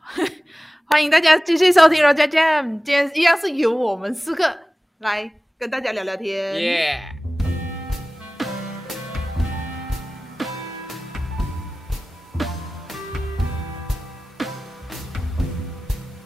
欢迎大家继续收听《罗家 Jam》，今天一样是由我们四个来跟大家聊聊天。耶！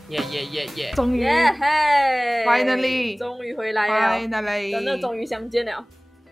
耶耶耶耶！终于耶嘿 Finally 终于回来了，真的，finally，终于相见了。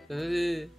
可是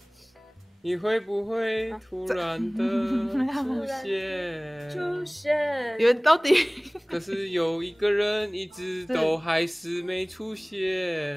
你会不会 突然的出现？出现。你，们到底 可是有一个人一直都还是没出现。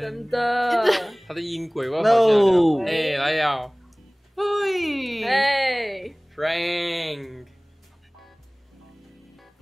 真的，他的音轨我好像 No 哎，来呀。喂？哎，，Frank。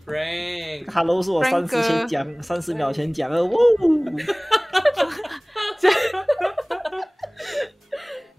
Frank，Hello 是我三十前讲，三十秒前讲的，哇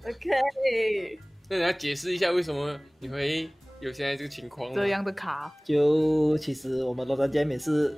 ！OK，那你要解释一下为什么你会有现在这个情况？这样的卡，就其实我们罗丹见面是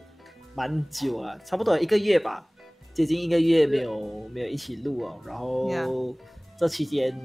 蛮久了，差不多一个月吧，接近一个月没有没有一起录哦。然后这期间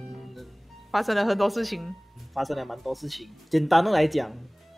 发生了很多事情。发生了蛮多事情。简单的来讲，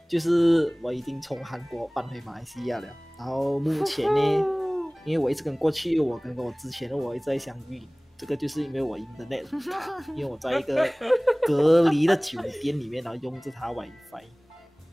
就是我已经从韩国搬回马来西亚了。然后目前呢，因为我一直跟过去我跟我之前的我一直在相遇，这个就是因为我 internet 卡，因为我在一个 隔离的酒店里面，然后用着它 WiFi，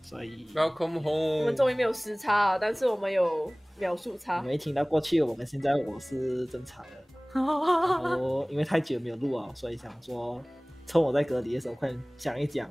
所以 Welcome 我们终 home。我们终于没有时差啊，但是我们有秒数差。们一听到过去我们现在我是正常的。然后因为太久没有录啊，所以想说趁我在隔离的时候，快点讲一讲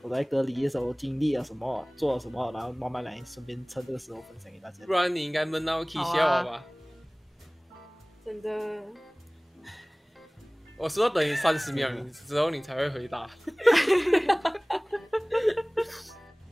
我在隔离的时候经历了什么，做了什么，然后慢慢来，顺便趁这个时候分享给大家不。然你应该闷到啊笑了吧？真的，我说等你三十秒之后你才会回答。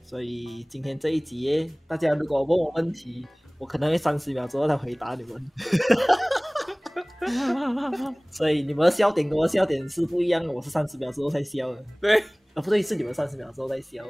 所以今天这一集，大家如果问我问题，我可能会三十秒之后才回答你们。所以你们的笑点跟我笑点是不一样的，我是三十秒之后才笑的，对，啊不对，是你们三十秒之后才笑。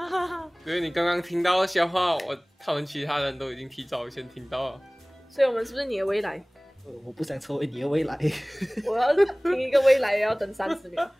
因为你刚刚听到的笑话，我他们其他人都已经提早先听到了。所以我们是不是你的未来？呃我不想成为你的未来。我要听一个未来，也要等三十年。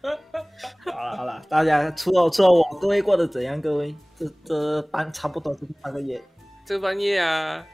好了好了，大家除了除了我，各位过得怎样？各位，这这半差不多就是半个月。这半夜啊，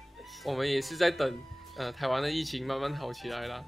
我们也是在等，呃，台湾的疫情慢慢好起来了。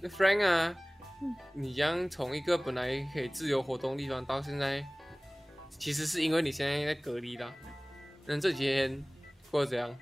那 Frank 啊，你将从一个本来可以自由活动的地方到现在，其实是因为你现在在隔离啦。那这几天过得怎样？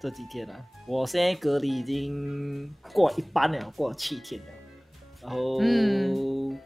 这几天啊，我现在隔离已经过一半了，过了七天了。然后，嗯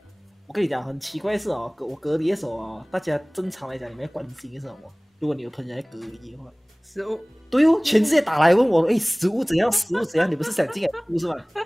我跟你讲，很奇怪的是哦，隔我隔离的时候哦，大家正常来讲，你们要关心是什么？如果你有朋友在隔离的话，食物，对哦，全世界打来问我，哎，食物怎样？食物怎样？你不是想进来哭是吧？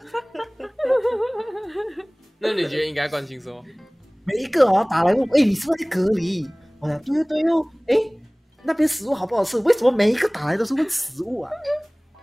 那你觉得应该关心什么？每一个哦打来问我，哎，你是不是在隔离？我讲对哦对哦，哎，那边食物好不好吃？为什么每一个打来都是问食物啊？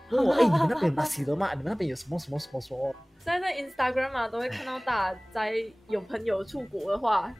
问 我，哎，你们那边有巴西的吗？你们那边有什么什么什么什么？现在在 Instagram 啊，都会看到大家在有朋友出国的话，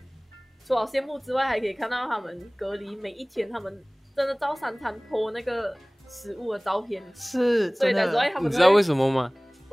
除了羡慕之外，还可以看到他们隔离每一天，他们真的照三餐 po 那个食物的照片，是真所以才知道哎的，他们你知道为什什么吗？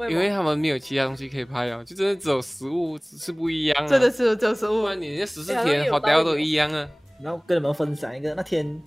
因为他们没有其他东西可以拍啊，就真的只有食物是不一样啊。真的是只有食物不。然你那十四天好像天有道 hotel 都一样啊。然后跟你们分享一个，那天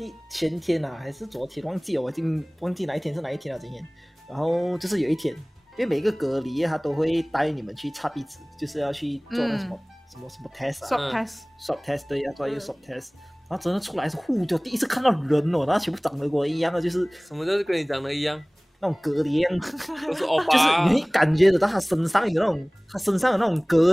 第前天啊，还是昨天忘记了，我已经忘记哪一天是哪一天了。今天，然后就是有一天，因为每个隔离他都会带你们去擦鼻子，就是要去做那什么、什么什么 test 啊。Swab test，，swab test 对，要做一个嗯。swab test。然后真的出来是呼，就第一次看到人哦，然后全部长得跟我一样的，就是什么都是跟你长得一样，那种隔离样子，都是欧就是。你会感觉得到他身上有那种，他身上有那种隔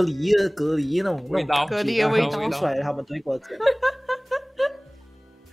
离的隔离那种那种味道。隔离的味道。出来他们都会跟我讲。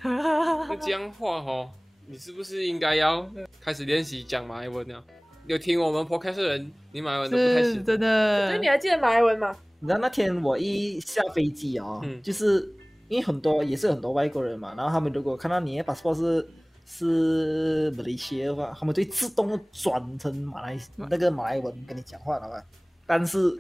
那这样话哦，你是不是应该要开始练习讲马来文了？有听我们 podcast 的人，你马来文都不太行。真的所以。你还记得马来文吗？你知道那天我一下飞机哦，嗯就是因为很多也是很多外国人嘛，然后他们如果看到你的 passport 是是马来西亚的话，他们就会自动转成马来那个马来文跟你讲话了嘛。但是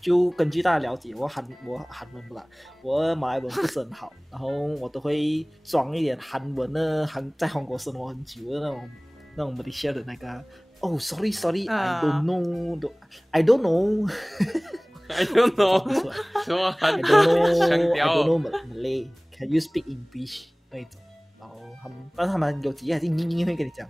就根据大家了解，我韩我韩文不啦，我马来文不是很好，然后我都会装一点韩文的韩在韩国生活很久的那种那种马来西亚的那个。哦、s o r r y sorry，I、啊 don't know，I don't know，I don't know。什么 I 韩 don't know, 腔 I don't know Mal- Malay. Can you speak English 那一种，然后他们，但是他们有几个还是硬硬会跟你讲。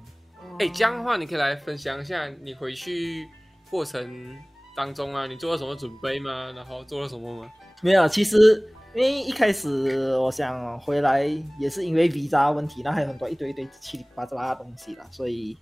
哎，这样的话你可以来分享一下你回去过程当中啊，你做了什么准备吗？然后做了什么吗？没有，其实因为一开始我想回来也是因为 visa 问题，那还有很多一堆一堆七里八杂的东西啦，所以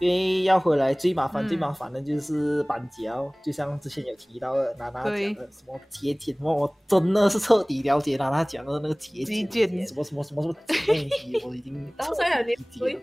因为要回来最麻烦、嗯最麻烦的就是搬家哦，就像之前有提到的娜娜对讲的什么节俭，我我真的是彻底了解娜娜讲的那个节极俭，简什么什么什么什么东西，我已经到现在还彻底理解对了。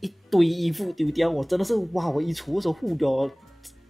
一堆衣服丢掉，我真的是哇！我衣橱的时候护了，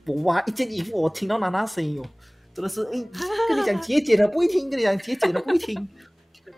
我挖一件衣服，我听到娜娜声音哦，真的是哎，跟你讲节俭的不会听，跟你讲节俭的不会听。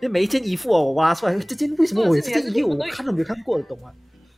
那每一件衣服哦，我挖出来，这件为什么我有这件衣服我看都没有看过的，懂吗？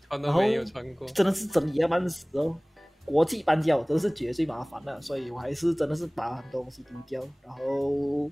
穿都没有穿过。真的是整理要慢死哦。国际搬家我真的是觉得最麻烦的，所以我还是真的是把很多东西丢掉，然后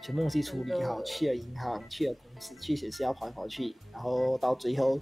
全部东西处理好，去了银行，去了公司，去学校跑来跑去，然后到最后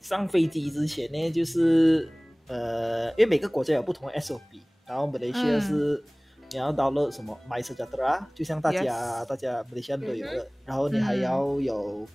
上飞机之前呢，就是呃，因为每个国家有不同的 SOP，然后马来西亚嗯是你要 download 什么 My s e j a t e r a 就像大家大家马来西亚都有的，然后你还嗯要有。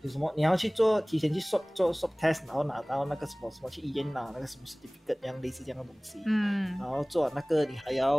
有什么？你要去做提前去 swab 做 swab test，然后拿到那个什么什么去医院拿那个什么 certificate，这样类似这样的东西。嗯然后做完那个，你还要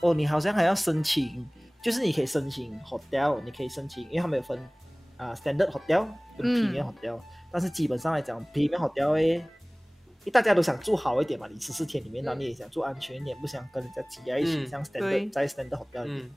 哦，你好像还要申请，就是你可以申请 hotel，你可以申请，因为他们有分啊、standard hotel 跟嗯 premium hotel，、但是基本上来讲，premium hotel 诶，大家都想住好一点嘛，你十四天里面，然后你也想住安全一点，不想跟人家挤在一起，嗯像 standard 在 standard hotel 里面。嗯，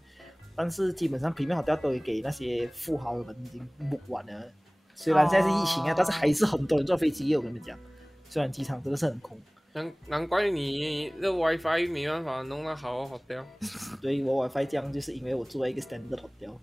但是基本上平面 hotel 都会给那些富豪们已经 book 完了。虽然现在是疫情啊，哦但是还是很多人坐飞机。我跟你们讲，虽然机场真的是很空。难难怪你的 WiFi 没办法弄得好好掉。对我 WiFi 这样，就是因为我住在一个 standard hotel。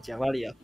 讲哪里啊？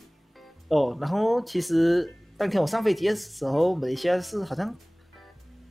哦，然后其实当天我上飞机的时候，马来西亚是好像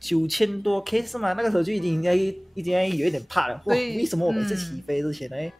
九千多 case 嘛，那个时候就已经应该已经有一点怕了。为什么我每次嗯起飞之前呢，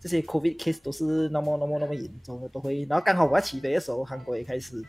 这些 COVID case 都是那么那么那么严重的，都会。然后刚好我要起飞的时候，韩国也开始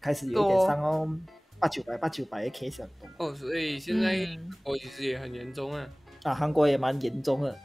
开始有一点上哦八九百八九百的 case 很多。哦，所以现在嗯我其实也很严重啊。啊，韩国也蛮严重的。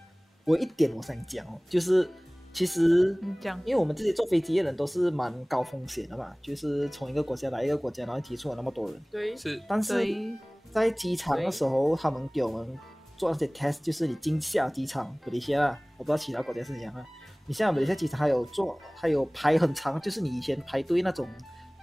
我一点我想讲哦，就是其实讲因为我们这些坐飞机的人都是蛮高风险的嘛，就是从一个国家来一个国家，然后提出了那么多人。对，是，但是对在机场的时候，他们给我们做那些 test，就是你进下机场，马来西亚啊，我不知道其他国家是怎样啊。你现在马来西亚机场还有做，还有排很长，就是你以前排队那种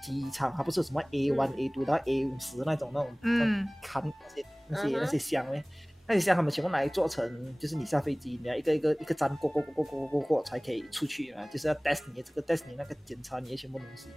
机场，它不是什么 A one、A two 到 A 五十那种那种，嗯，看那些那些嗯那些箱呢，那些箱他们全部拿来做成，就是你下飞机，你要一个一个一个站过过过过过过过才可以出去啊，就是要 test 你的这个 test 你那个检查你的全部东西。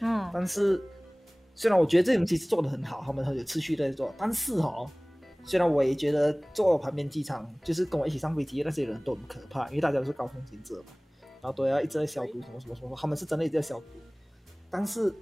嗯但是虽然我觉得这种东西是做的很好，他们很有秩序在做，但是哦，虽然我也觉得坐我旁边机场就是跟我一起上飞机的那些人都很可怕，因为大家都是高风险者嘛，然后都要一直在消毒什么什么什么，他们是真的一直在消毒。但是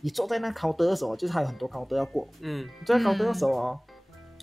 你坐在那 counter 的时候，就是还有很多 counter 要过，嗯，你坐在 counter 的时候哦，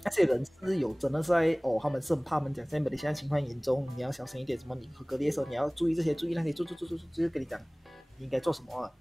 那些人是有真的是在哦，他们是很怕他们讲现在马来西亚情况严重，你要小心一点，什么你和隔离的时候你要注意这些，注意那些，注注注注注，就是跟你讲你应该做什么啊。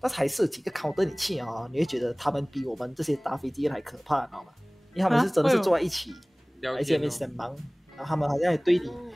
但是还是有几个 counter 你去啊，你会觉得他们比我们这些搭飞机的还可怕，你知道吗？因为他们是真的是坐在一起，了而且。很忙，然后他们好像也对你嗯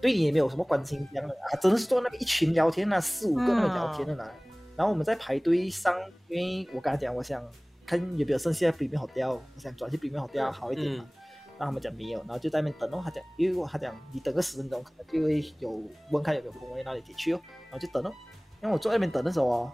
对你也没有什么关心这样的啊，真的是坐那个一群聊天啊，四五个那个聊天的啦。然后我们在排队上，因为我跟他讲，我想看有没有剩下的 premium hotel，我想转去 premium hotel 好一点嘛。然后他们讲没有，然后就在那边等哦。他讲，因为他讲你等个十分钟，可能就会有问看有没有空位，那你可以去哦。然后就等哦。因为我坐在那边等的时候哦，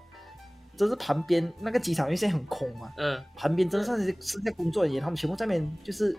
真是旁边那个机场因为现在很空嘛，嗯，旁边真的是剩下工作人员，他们全部在那边就是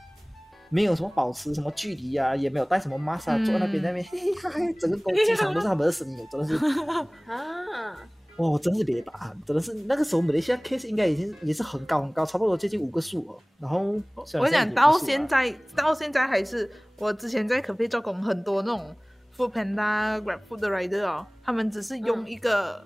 没有什么保持什么距离啊，也没有带什么 mask 啊，嗯坐在那边那边嘿嘿哈嘿，整个公机场都是他们的身影，真的是 啊，哇，我真是别打喊，真的是那个时候马来西亚 case 应该已经也是很高很高，差不多接近五个数哦。然后虽我然讲到现在，到现在还是我之前在可菲做工，很多那种 Food Panda、Grab Food 的 rider 哦，他们只是用嗯。一个、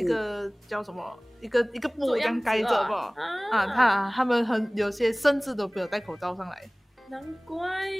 一个叫什么，一个一个布这样盖着吧。啊啊，他他们很有些甚至都没有戴口罩上来，难怪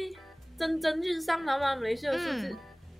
蒸蒸日上了吗？马来西亚是不是嗯？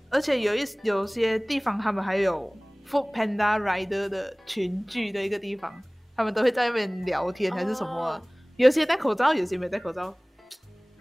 而且有一有些地方他们还有 Food Panda rider 的群聚的一个地方，他们都会在那边聊天还是什么啊、哦有些戴口罩，有些没戴口罩，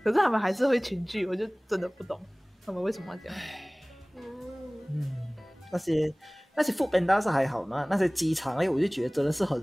可是他们还是会群聚，我就真的不懂他们为什么要这样。嗯，嗯，那些那些 food panda 是还好嘛，那些机场哎，我就觉得真的是很，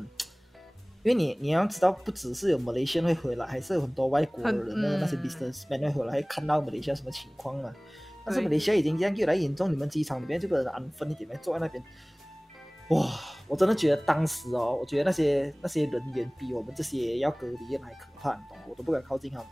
因为你你要知道，不只是有马来西亚会回来，还是有很多外国人的很那些嗯 businessman 会回来，会看到马来西亚什么情况嘛。但是对马来西亚已经这样越来越严重，你们机场里面就给人安分一点，坐在那边，哇，我真的觉得当时哦，我觉得那些那些人员比我们这些要隔离的还可怕，你懂？我都不敢靠近他们。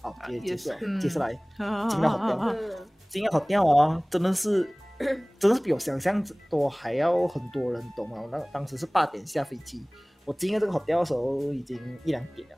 好，接接下来，是接下来。进进到好掉嗯，今天好掉哦，真的是，真的是比我想象多还要很多人，懂吗？我那当时是八点下飞机，我进了这个好掉的时候已经一两点了，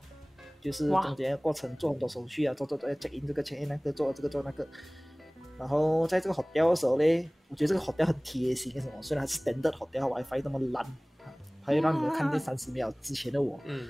就是中间过程做很多手续啊，做做做 check in 这个 check in 那个，做这个做那个。然后在这个好掉的时候呢，我觉得这个好掉很贴心，为什么？虽然它是 standard 好掉 WiFi 那么烂，它会让你们看见三十秒之前的我，嗯，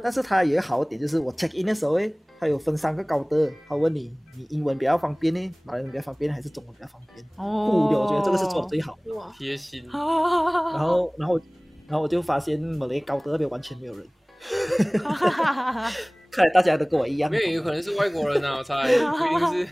但是它有一个好点，就是我 check in 的时候，诶，它有分三个高德，他问你你英文比较方便呢，马来文比较方便还是中文比较方便？哦物流我觉得这个是做的最好。哇，贴心。然然后然后然后我就发现马来高德那边完全没有人，看来大家都跟我一样没。有，有可能是外国人啊，我猜，不一定是，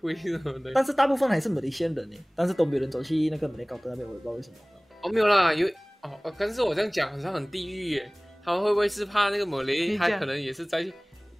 不一定是。但是大部分还是马来西亚人呢，但是都没有人走去那个马来高德那边，我也不知道为什么。哦，没有啦，有哦，呃但是我这样讲好像很地狱耶。他们会不会是怕那个某雷，你讲他可能也是在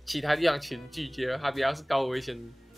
其他地方群聚，觉得他比较是高危险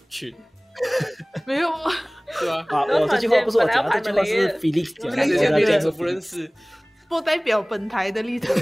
群，没有啊，是吧？啊，我这句话不是我讲的，这句话是 Felix 讲的，看对人不认识，不代表本台的立场。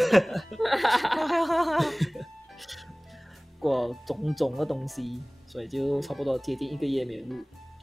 过种种的东西，所以就差不多接近一个月没有录，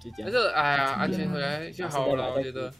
就这样。但是哎呀，安全回来就好了，我觉得。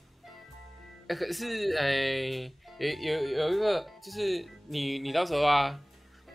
哎，可是哎，有有有一个，就是你你到时候啊，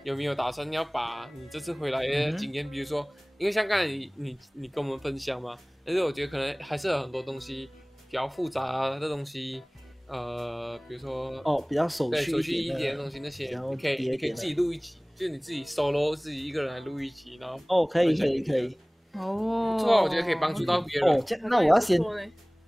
有没有打算要把你这次回来的经验，比如说，因为像刚才你你你跟我们分享嘛，但是我觉得可能还是有很多东西比较复杂的东西，呃，比如说哦，比较手对续手续一点点的东西，那些然后你可以你可以自己录一集，就是你自己 solo 自己一个人来录一集，然后哦，可以可以可以。哦，这话我觉得可以帮助到别人。哦，这那我要先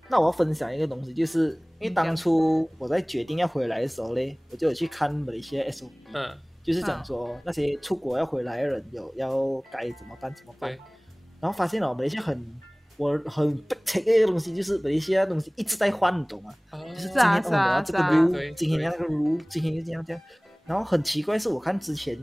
那我要分享一个东西，就是因为当初我在决定要回来的时候嘞，我就有去看马来西亚 SOP，、嗯，就是讲说那些出国要回来的人有要该怎么办怎么办，然后发现了马来西亚很我很不切的东西，就是马来西亚东西一直在换，你懂吗？哦就是今天哦我要这个是啊 rule，对今天要那个 rule，今天又这样这样。然后很奇怪是我看之前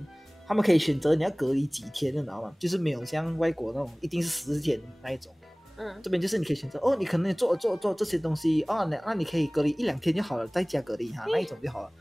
他们可以选择你要隔离几天，你知道吗？就是没有像外国那种一定是十天那一种。嗯，这边就是你可以选择哦，你可能做做做这些东西哦，那那你可以隔离一两天就好了，在家隔离哈，那一种就好了。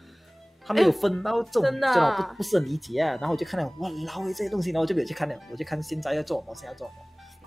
他没有分到这种，真的啊这种不不是很理解啊。然后我就看了，哇，老诶这些东西，然后我就没有去看了，我就看现在要做什么，现在要做什么。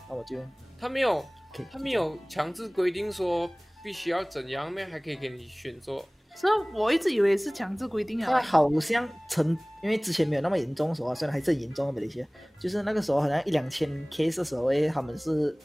那我就他没有他没有强制规定说必须要怎样，面还可以给你选做。所以我一直以为是强制规定他啊。好像成因为之前没有那么严重的时候啊，虽然还是很严重的那些，就是那个时候好像一两千 case 的时候诶，他们是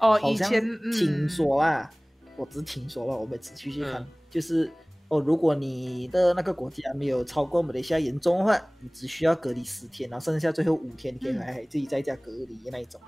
哦，以前听嗯，说啊，我只是听说吧，我没仔细去看，嗯就是哦，如果你的那个国家没有超过马来西亚严重的话，你只需要隔离十天，然后剩下最后五天你可以来自己在家隔离那一种。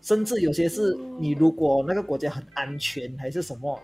甚至有些是你如果那个国家很安全还是什么，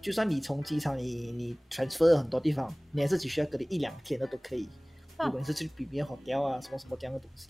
就算你从机场你你 transfer 了很多地方，你还是只需要隔离一两天的都可以。嗯如果你是去比边好掉啊什么什么这样的东西，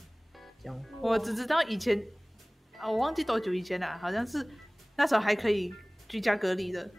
这样我只知道以前啊，我忘记多久以前了，好像是那时候还可以居家隔离的，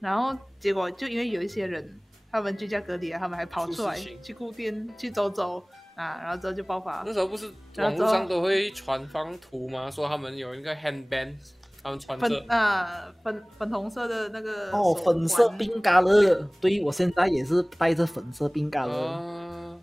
然后结果就因为有一些人他们居家隔离了，他们还跑出来去顾店去走走啊，然后之后就爆发那。时候不是网络上都会传放图吗？说他们有一个 handband，他们穿粉着啊粉粉红色的那个哦，粉色冰嘎乐，对我现在也是带着粉色冰嘎乐。啊，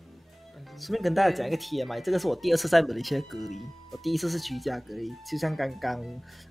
顺便跟大家讲一个 TMI，这个是我第二次在马来西亚隔离，我第一次是居家隔离，就像刚刚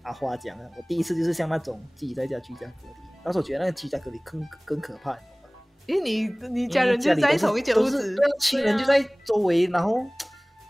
阿花讲的，我第一次就是像那种自己在家居家隔离，但是我觉得那个居家隔离更更可怕，因为你你家人就里都是在同一间屋子亲人就在周围，然后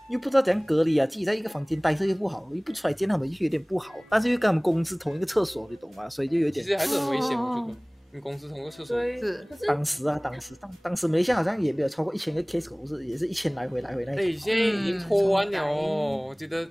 又不知道怎样隔离啊，自己在一个房间待着又不好，又不出来见他们又有点不好，但是又跟他们公司同一个厕所，你懂吗？所以就有点其实还是很危险，我觉哦得。跟公司同个厕所，对，是可是当时啊，当时当当时马来西亚好像也没有超过一千个 case，不是也是一千来回来回那哎，种。现在已经拖完了哦，我觉得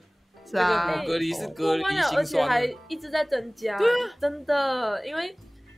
是啊那个隔离是隔离而且还。一直在增加。对啊，真的，因为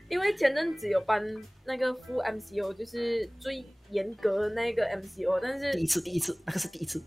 因为前阵子有颁那个副 MCO，就是最严格的那个 MCO，但是第一次，第一次，那个是第一次。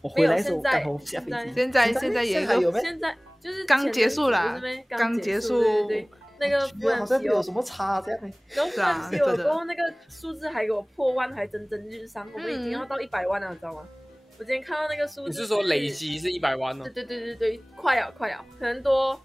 我回来的时候现在刚好下飞机，现在现在也有还有没？现在就是刚结束啦刚结结束对对对。那个好像没有什么差这样欸然后是啊 FMCO 真的过后那个数字还给我破万，还蒸蒸日上，我们已经嗯要到一百万了，你知道吗？我今天看到那个数字，你是说累？积是一百万哦对？对对对对，快了快了，可能多。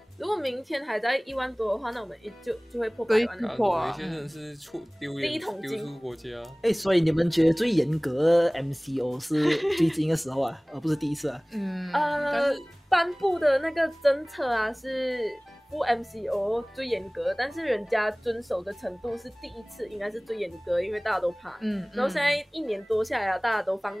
如果明天还在一万多的话，那我们一就就会破百万了。啊破啊有一些人是出丢第一脸桶金。丢出国家，哎，所以你们觉得最严格的 MCO 是最近的时候啊，而不是第一次啊？嗯，呃，颁布的那个政策啊是不 MCO 最严格，但是人家遵守的程度是第一次应该是最严格，因为大家都怕。嗯，然后现嗯在一年多下来啊，大家都放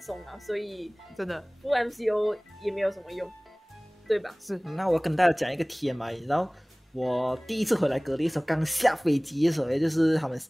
松了，所以真的。不 MCO 也没有什么用，对吧？是那我跟大家讲一个 TMI，然后我第一次回来隔离的时候，刚下飞机的时候，也就是他们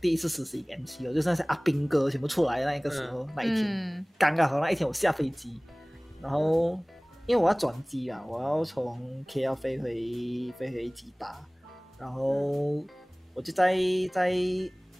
第一次实行 MCO，就是那些阿兵哥全部出来的那一个时候、那一天，嗯刚刚好那一天我下飞机，然后因为我要转机啊，我要从 KL 飞回飞回吉达，然后我就在在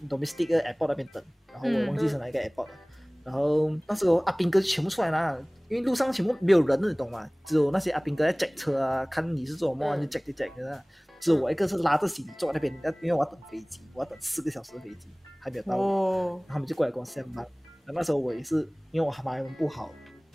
domestic 的 airport 那边等，然后我忘记是哪一个 airport 了，然后那时候阿兵哥全部出来啦，因为路上全部没有人，你懂吗？只有那些阿兵哥在 check 车啊，看你是做什么啊嗯就 check 就 check 的，只有我一个是拉着行李坐在那边，因为我要等飞机，我要等四个小时的飞机还没有到。哦，他们就过来跟我上班。那时候我也是，因为我马来文不好，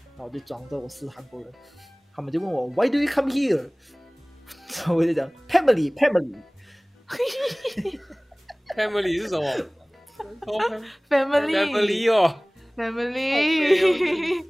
然后我就装作我是韩国人。他们就问我 Why do you come here？然后我就讲 Family Family。family 是什么？哦 family family 哦，family，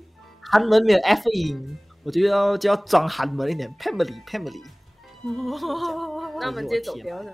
韩文没有 F 音，我就要就要装韩文一点 Family Family。那我们直接走掉了。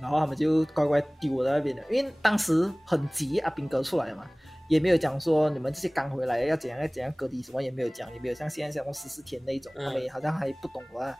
然后他们就乖乖丢我在那边了，因为当时很急，阿兵哥出来嘛，也没有讲说你们这些刚回来要怎样要怎样隔离什么，也没有讲，也没有像现在这样十四天那一种，嗯他们也好像还不懂啊，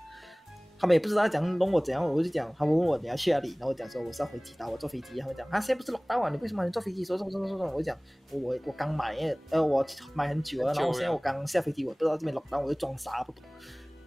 他们也不知道怎样弄我怎样，我就讲，他们问我你要去哪里，然后我讲说我是要回吉达，我坐飞机，他们讲啊现在不是 lockdown 啊，你为什么你坐飞机？说说说说说，我就讲我我我刚买，呃我买很久了，然后现在我刚下飞机，我不知道这边 lockdown，我就装傻不懂。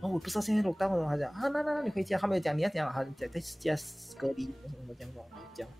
然后我不知道现在 lockdown 讲啊，那那那你回家，他没有讲你要讲，他讲在家隔离什么什么这样，然后这样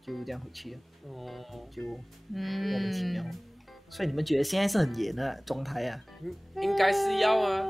就这样回去了，哦，就莫名其妙。嗯，所以你们觉得现在是很严的状态啊？应应该是要啊，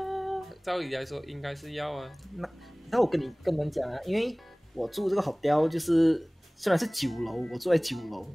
照理来说应该是要啊。那那我跟你跟你们讲啊，因为我住这个 hotel 就是虽然是九楼，我住在九楼，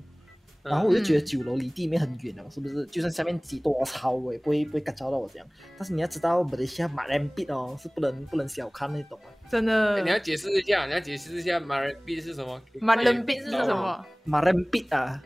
然后我就觉得嗯九楼离地面很远了，是不是？就算下面几多超，我也不会不会感召到我这样。但是你要知道，马来西亚马兰币哦是不能不能小看那种啊。真的哎，你要解释一下，你要解释一下马人币是什么？马人币是什么？马兰币啊，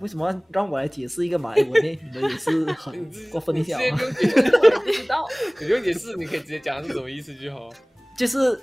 为什么要让我来解释一个马来文呢？你们也是很过分一下你哦直。接不用解释，我不知道，你不用解释，你可以直接讲是什么意思就好。就是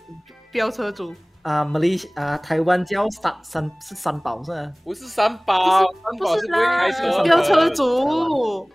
飙车族，啊，马来啊，台湾叫三三是三宝是吧？不是三宝，三宝不是不会啦开车的。飙车族，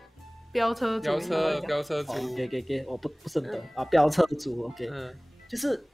飙车族，飙车，飙车族哦，给给给，我不不是很懂啊，飙车族，OK，嗯就是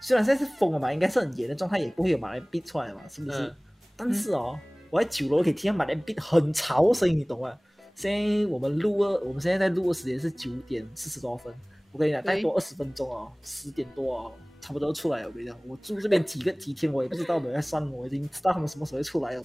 虽然现在是封了嘛，应该是很严的状态，也不会有马来币出来嘛，是不是？嗯但是哦，我在九楼可以听到马来币很吵的声音，你懂吗？现在我们录了，我们现在在录的时间是九点四十多分，我跟你讲，再对多二十分钟哦，十点多哦，差不多出来了。我跟你讲，我住这边几个几天，我也不知道我在算，我已经知道他们什么时候会出来了。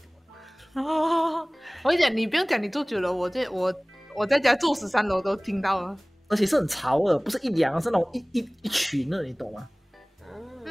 哦，我跟你讲，你不用讲你住九楼，我这我我在家住十三楼都听到了。而且是很潮的，不是一两，是那种一一一群的，你懂吗？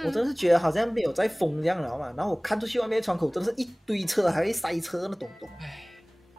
嗯我真的是觉得好像没有在封这样了嘛。然后我看出去外面窗口真的是一堆车，还会塞车那种懂。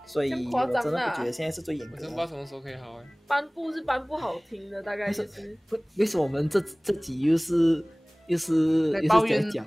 所以我真的不觉得现在是最严格的。我真不知道什么时候可以好哎。颁布是颁布好听的，大概就是为为什么我们这这集又是又是又是在讲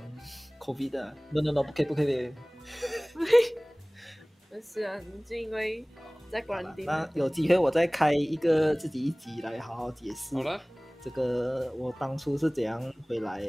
COVID 的？No No No，不可以不可以。不是啊，你就因为在关丁，那有机会我再开一个自己一集来好好解释好了，这个我当初是怎样回来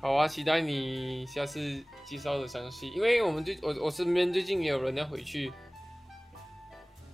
好啊，期待你下次介绍的详细，因为我们最我我身边最近也有人要回去，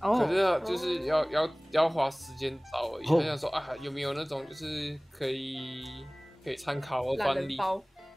可哦，是就是要要要花时间找而已。哦他想说啊，有没有那种就是可以可以参考的懒范例？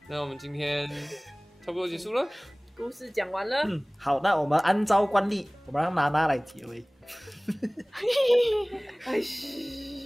那我们今天差不多结束了。故事讲完了，嗯，好，那我们按照惯例，我们让娜娜来结尾。哎嘘。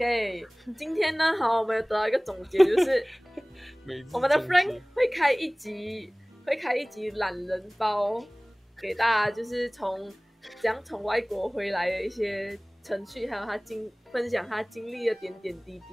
OK，今天呢，好，我们有得到一个总结，就是 我们的 Frank 会开一集，会开一集懒人包给大家，就是从怎样从外国回来的一些程序，还有他经分享他经历的点点滴滴。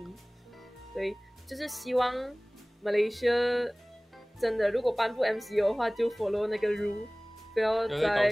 对，就是希望 Malaysia 真的如果颁布 MCO 的话，就 follow 那个 rule，不要再。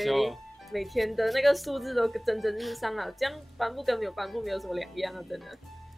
每天的那个数字都蒸蒸日上啊这样颁布跟没有颁布没有什么两样啊真的。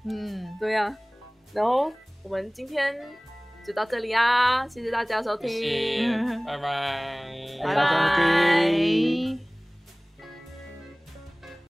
嗯。对呀然后我们今天就到这里啊谢谢大家收听。拜拜。拜拜。